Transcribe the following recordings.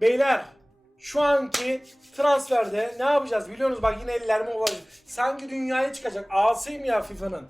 Beyler şu anki transferde ne yapacağız biliyorsunuz bak yine ellerime olacak. Sanki dünyaya çıkacak. Ağasıyım ya FIFA'nın.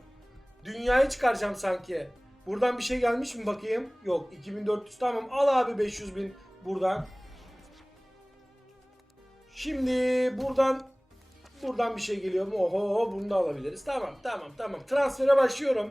Dünyaya çıkaracağım sanki. Buradan bir şey gelmiş mi bakayım? Yok 2400 tamam al abi 500 bin buradan. Şimdi buradan buradan bir şey geliyor mu? Oho bunu da alabiliriz. Tamam tamam tamam. Transfere başlıyorum.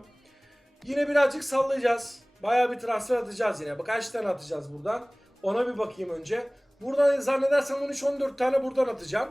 Yine birazcık sallayacağız. Bayağı bir transfer atacağız yine. Bak kaç tane atacağız buradan. Ona bir bakayım önce. Buradan zannedersem 13-14 tane buradan atacağım.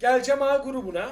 Geleceğim A grubuna.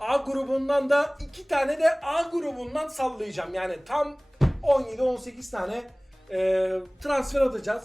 A grubundan da 2 tane de A grubundan sallayacağım. Yani tam 17-18 tane e, transfer atacağız.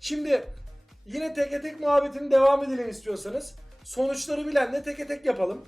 Şimdi yine tek tek muhabbetini devam edelim istiyorsanız. Sonuçları bilenle tek tek yapalım.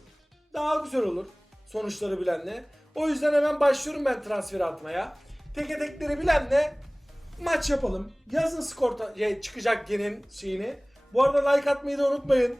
Daha güzel olur sonuçları bilenle. O yüzden hemen başlıyorum ben transfer atmaya. Tek tekleri bilenle maç yapalım. Yazın skor şey, çıkacak genin şeyini. Bu arada like atmayı da unutmayın.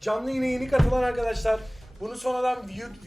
Canlı yine yeni katılan arkadaşlar. Bunu sonradan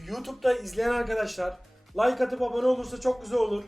YouTube'da izleyen arkadaşlar. Like atıp abone olursa çok güzel olur.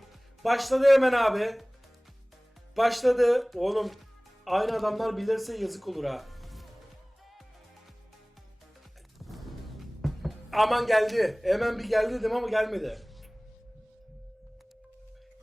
Başladı hemen abi. Başladı. Oğlum aynı adamlar bilirse yazık olur ha. Aman geldi. Hemen bir geldi dedim ama gelmedi.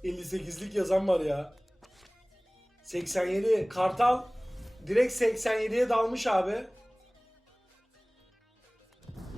58'lik yazan var ya. 87. Kartal direkt 87'ye dalmış abi.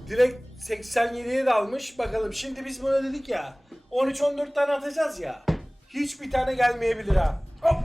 Direkt 87'ye dalmış. Bakalım şimdi biz buna dedik ya. 13-14 tane atacağız ya. Hiçbir tane gelmeyebilir ha. Hop.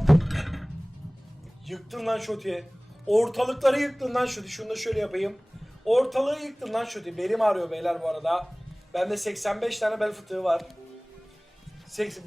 Yıktın lan şoti. Ortalıkları yıktın lan şoti. Şunu da şöyle yapayım. Ortalığı yıktın lan şoti. Belim ağrıyor beyler bu arada. Bende 85 tane bel fıtığı var.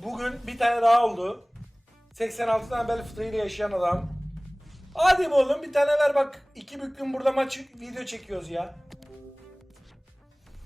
Bugün bir tane daha oldu. 86 tane bel fıtığıyla yaşayan adam. Hadi oğlum bir tane ver bak. İki büklüm burada maç video çekiyoruz ya.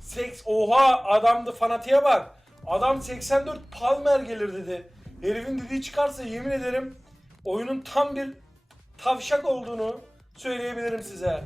Seks oha adamdı fanatiğe bak. Adam 84 Palmer gelir dedi. Herifin dediği çıkarsa yemin ederim oyunun tam bir tavşak olduğunu söyleyebilirim size.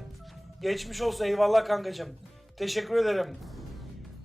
Geçmiş olsa eyvallah kankacım. Teşekkür ederim.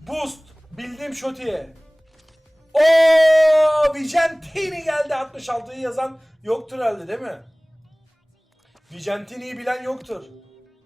Boost bildiğim şotiye. Oo Vicentini geldi 66'yı yazan yoktur herhalde değil mi? Vicentini'yi bilen yoktur.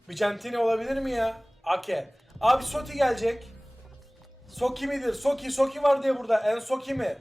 Vicentini olabilir mi ya? Ake. Abi Soti gelecek. Soki midir? Soki, Soki var diye burada. En Soki mi?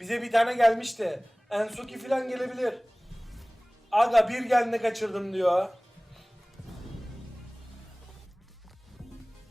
Bize bir tane gelmişti. En Soki filan gelebilir. Aga bir geldiğinde kaçırdım diyor.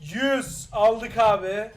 100 aldık abi.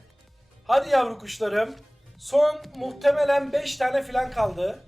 Hadi yavru kuşlarım. Son muhtemelen 5 tane filan kaldı.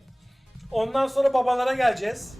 Ondan sonra babalara geleceğiz.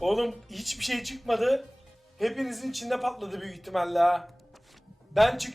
Oğlum hiçbir şey çıkmadı. Hepinizin içinde patladı büyük ihtimalle ha. Ben çık...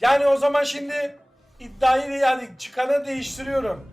Yani o zaman şimdi iddiayı da yani çıkanı değiştiriyorum.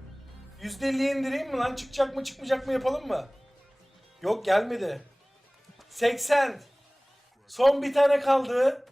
%50'ye indireyim mi lan? Çıkacak mı çıkmayacak mı yapalım mı? Yok gelmedi. 80. Son bir tane kaldı.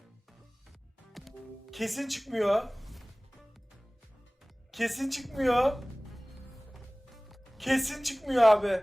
Kesin çıkmıyor. Kesin çıkmıyor. Kesin çıkmıyor abi.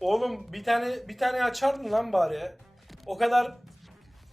Oğlum bir tane bir tane açardın lan bari. O kadar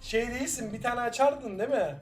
şey değilsin. Bir tane açardın değil mi?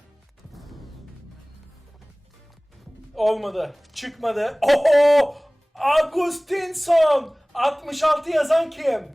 Olmadı. Çıkmadı. Oho! Agustinson! 66 yazan kim?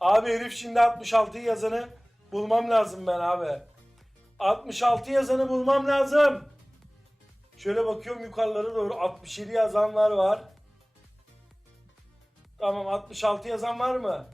Abi herif şimdi 66'yı yazanı bulmam lazım ben abi. 66 yazanı bulmam lazım. Şöyle bakıyorum yukarılara doğru 67 yazanlar var. Tamam 66 yazan var mı?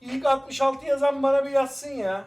İlk 66 yazan bana bir yazsın ya.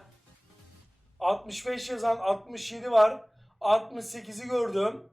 65 yazan 67 var. 68'i gördüm.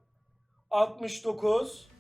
69.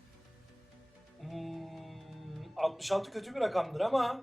Hmm, 66 kötü bir rakamdır ama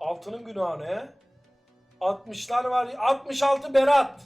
altının günahı ne? 60'lar var. 66 Berat.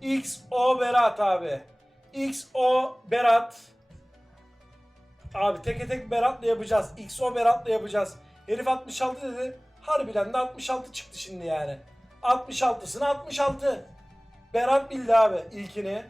XO Berat abi. XO Berat. Abi teke tek Berat'la yapacağız. XO Berat'la yapacağız. Herif 66 dedi. Harbiden de 66 çıktı şimdi yani. 66'sını 66. Berat bildi abi ilkini.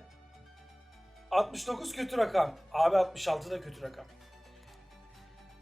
69 kötü rakam. Abi 66 da kötü rakam.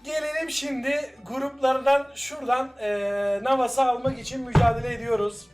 Gelelim şimdi gruplardan şuradan eee Navas'ı almak için mücadele ediyoruz.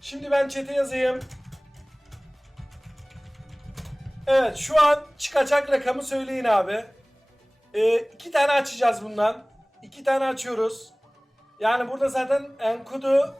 Şimdi ben çete yazayım. Evet şu an çıkacak rakamı söyleyin abi. Ee, iki tane açacağız bundan. İki tane açıyoruz. Yani burada zaten Enkudu,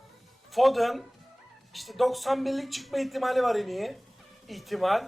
Foden, işte 91'lik çıkma ihtimali var en iyi. İhtimal.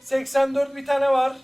84 bir tane var.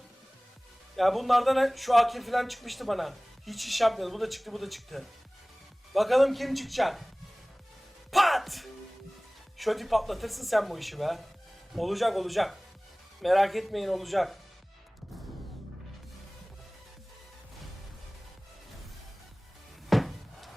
Ya bunlardan şu Akif falan çıkmıştı bana. Hiç iş yapmıyordu. Bu da çıktı, bu da çıktı. Bakalım kim çıkacak? Pat! Şöyle patlatırsın sen bu işi be. Olacak olacak. Merak etmeyin olacak.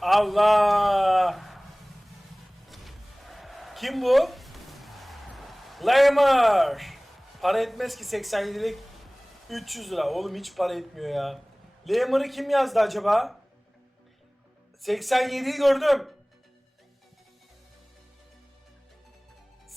Allah! Kim bu? Lemur! Para etmez ki 87'lik 300 lira. Oğlum hiç para etmiyor ya. Lemur'u kim yazdı acaba? 87'yi gördüm.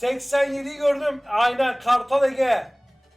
87'yi gördüm. Aynen Kartal Ege.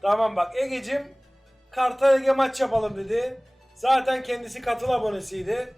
Tamam bak Ege'cim Kartal Ege maç yapalım dedi. Zaten kendisi katıl abonesiydi.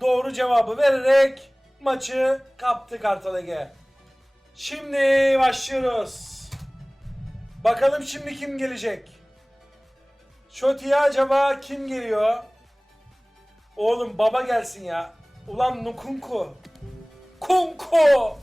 Doğru cevabı vererek maçı kaptı Kartal Ege. Şimdi başlıyoruz. Bakalım şimdi kim gelecek? Şoti'ye acaba kim geliyor? Oğlum baba gelsin ya. Ulan Nukunku. Kunku.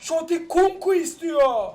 Şoti Kunku istiyor.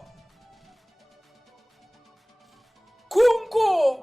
Kunku.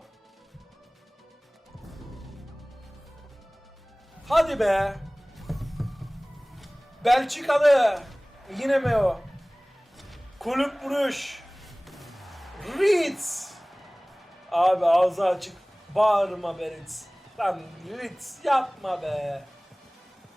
Hadi be. Belçikalı. Yine mi o? Kulüp vuruş. Ritz. Abi ağzı açık. Bağırma be Ritz. Lan Ritz yapma be.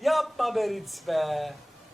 Yapma be Ritz be.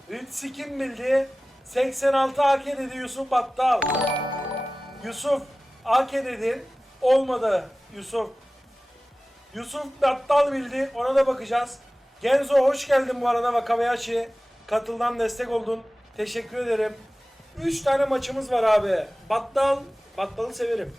Ritz'i kim bildi? 86 AK dedi Yusuf Battal. Yusuf AK dedin. Olmadı Yusuf. Yusuf Battal bildi. Ona da bakacağız. Genzo hoş geldin bu arada Vakabayashi. Katıldan destek oldun. Teşekkür ederim. 3 tane maçımız var abi. Battal, Battal'ı severim.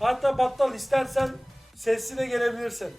Hatta Battal istersen sesli de gelebilirsin.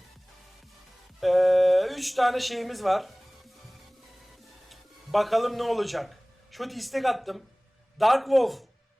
3 tane şeyimiz var. Bakalım ne olacak. Şut istek attım. Dark Wolf.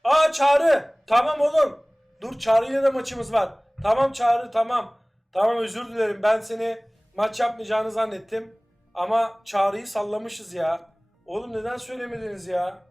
Aa Çağrı. Tamam oğlum. Dur Çağrı ile de maçımız var. Tamam Çağrı tamam. Tamam özür dilerim. Ben seni maç yapmayacağını zannettim. Ama Çağrı'yı sallamışız ya. Oğlum neden söylemediniz ya?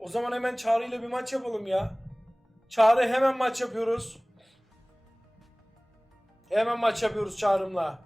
O zaman hemen Çağrı ile bir maç yapalım ya. Çağrı hemen maç yapıyoruz. Hemen maç yapıyoruz Çağrı'mla.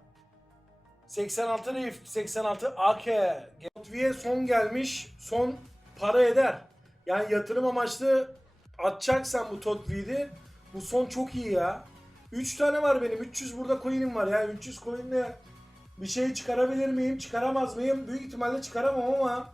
86 Rift, 86 AK. Lotvi'ye son gelmiş, son para eder. Yani yatırım amaçlı atacaksan bu Totvi'yi bu son çok iyi ya. 3 tane var benim, 300 burada coin'im var ya. 300 coin'le bir şey çıkarabilir miyim, çıkaramaz mıyım? Büyük ihtimalle çıkaramam ama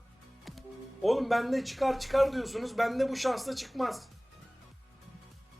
Oğlum bende çıkar çıkar diyorsunuz. Bende bu şansla çıkmaz.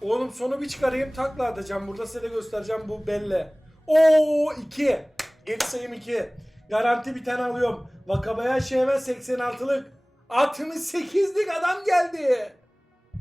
Oğlum sonu bir çıkarayım takla atacağım. Burada size de göstereceğim bu belle. Oo 2. Geri sayım 2. Garanti bir tane alıyorum. Vakabaya Şeve 86'lık. 68'lik adam geldi.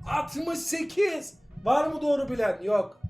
68. Var mı doğru bilen? Yok.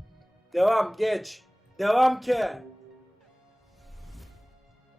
Devam geç. Devam ke.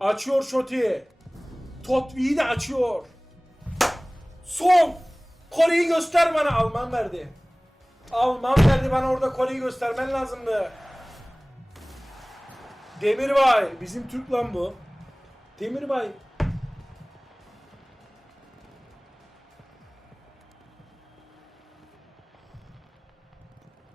Açıyor şoti. Totvi'yi de açıyor. Son. Kore'yi göster bana. Alman verdi. Alman verdi bana orada Kore'yi göstermen lazımdı. Demirbay. Bizim Türk lan bu. Demirbay.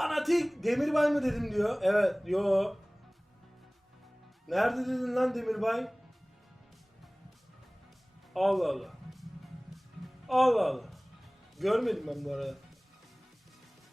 Fanatik. Demirbay mı dedim diyor. Evet. Yo. Nerede dedin lan Demirbay? Allah Allah. Allah Allah. Görmedim ben bu arada.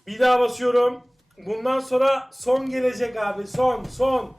Bir daha basıyorum. Bundan sonra son gelecek abi. Son, son.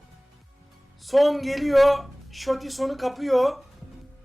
Son geliyor. Şoti sonu kapıyor.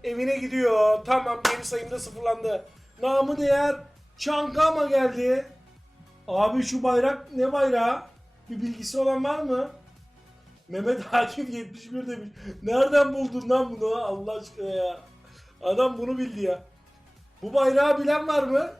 Evine gidiyor. Tamam geri sayımda sıfırlandı. Namı değer Çankama geldi. Abi şu bayrak ne bayrağı? Bir bilgisi olan var mı? Mehmet Akif 71 demiş. Nereden buldun lan bunu Allah aşkına ya? Adam bunu bildi ya. Bu bayrağı bilen var mı?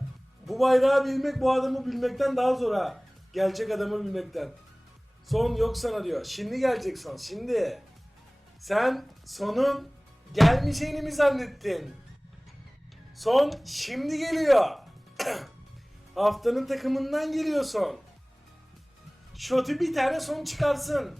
Bu bayrağı bilmek bu adamı bilmekten daha zor ha. Gelecek adamı bilmekten. Son yok sana diyor. Şimdi gelecek son. Şimdi. Sen sonun gelmeyeceğini mi zannettin? Son şimdi geliyor. Haftanın takımından geliyor son. Şotu bir tane son çıkarsın.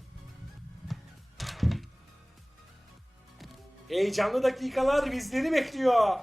Heyecanlı dakikalar bizleri bekliyor.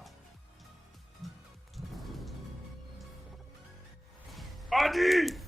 Hadi!